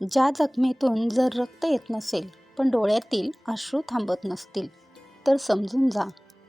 ज्या जखमेतून जर रक्त येत नसेल पण डोळ्यातील अश्रू थांबत नसतील तर समजून जा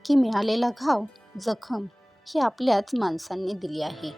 की मिळालेला घाव जखम ही आपल्याच माणसांनी दिली आहे.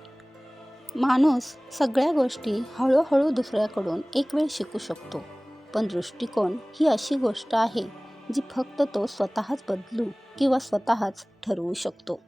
माणूस सगळ्या गोष्टी हळूहळू दुसऱ्याकडून एक वेळ शिकू शकतो पण दृष्टिकोन ही अशी गोष्ट आहे जी फक्त तो स्वतःच बदलू किंवा स्वतःच ठरवू शकतो.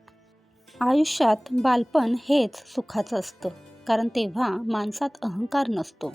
आयुष्यात बालपण हेच सुखाचं असतं कारण तेव्हा माणसात अहंकार नसतो.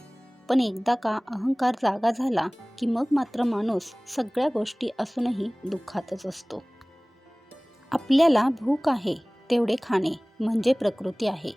पण एकदा का अहंकार जागा झाला की मग मात्र माणूस सगळ्या गोष्टी असूनही दुःखातच असतो. आपल्याला भूक आहे तेवढे खाणे म्हणजे प्रकृती आहे.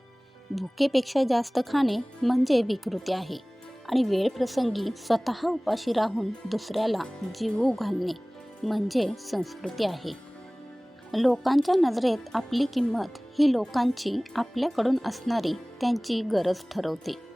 भुकेपेक्षा जास्त खाणे म्हणजे विकृती आहे. आणि वेळ प्रसंगी स्वतः उपाशी राहून दुसऱ्याला जीवू घालणे म्हणजे संस्कृती आहे. लोकांच्या नजरेत आपली किंमत ही लोकांची आपल्याकडून असणारी त्यांची गरज ठरवते.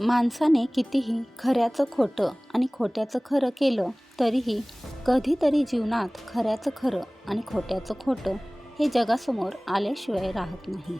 माणसाने कितीही खऱ्याचं खोटं आणि खोट्याचं खरं केलं तरीही कधीतरी जीवनात खऱ्याचं खरं आणि खोट्याचं खोटं हे जगासमोर आल्याशिवाय राहत नाही.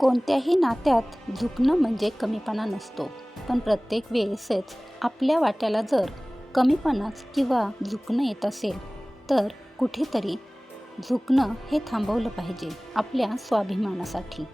कोणत्याही नात्यात झुकणं म्हणजे कमीपणा नसतो पण प्रत्येक वेळेसच आपल्या वाट्याला जर कमीपणाच किंवा झुकणं येत असेल तर कुठेतरी झुकणं हे थांबवलं पाहिजे आपल्या स्वाभिमानासाठी.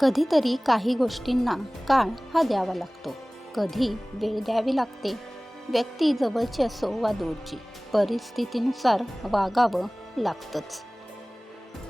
कधीतरी काही गोष्टींना काळ हा द्यावा लागतो. कधी वेळ द्यावी लागते. व्यक्ती जवळची असो वा दूरची परिस्थितीनुसार वागावं लागतंच.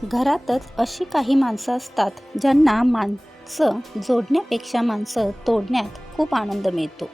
घरातच अशी काही माणसं असतात ज्यांना माणसं जोडण्यापेक्षा माणसं तोडण्यात खूप आनंद मिळतो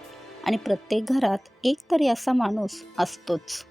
आणि प्रत्येक घरात एक तरी असा माणूस असतोच.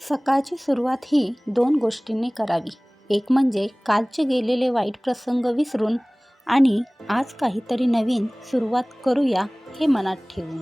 सकाळची सुरुवात ही दोन गोष्टींनी करावी. एक म्हणजे कालचे गेलेले वाईट प्रसंग विसरून आणि आज काहीतरी नवीन सुरुवात करूया हे मनात ठेवून.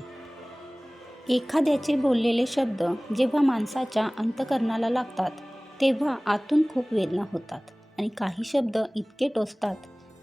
एखाद्याचे बोललेले शब्द जेव्हा माणसाच्या अंतकरणाला लागतात तेव्हा आतून खूप वेदना होतात आणि काही शब्द इतके टोचतात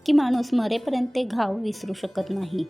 की माणूस मरेपर्यंत ते घाव विसरू शकत नाही.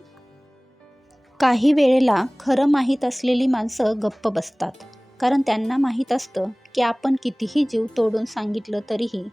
काही वेळेला खरं माहीत असलेली माणसं गप्प बसतात कारण त्यांना माहीत असतं की आपण कितीही जीव तोडून सांगितलं तरीही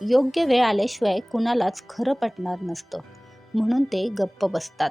योग्य वेळ आल्याशिवाय कुणालाच खरं पटणार नसतं. म्हणून ते गप्प बसतात.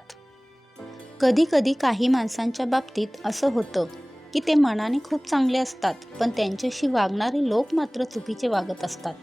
कधी कधी काही माणसांच्या बाबतीत असं होतं की ते मनाने खूप चांगले असतात पण त्यांच्याशी वागणारे लोक मात्र चुकीचे वागत असतात.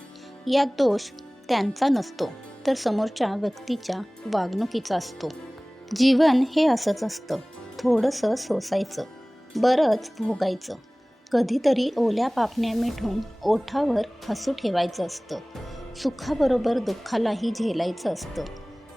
यात दोष त्यांचा नसतो तर समोरच्या व्यक्तीच्या वागणुकीचा असतो. जीवन हे असंच असतं. थोडंसं सोसायचं. बरंच भोगायचं. कधीतरी ओल्या पापण्या मिठून ओठावर हसू ठेवायचं असतं. सुखाबरोबर दुःखालाही झेलायचं असतं.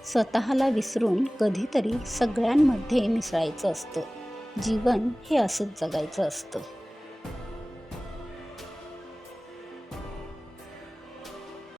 स्वतःला विसरून कधीतरी सगळ्यांमध्ये मिसळायचं असतं. जीवन हे असंच जगायचं असतं.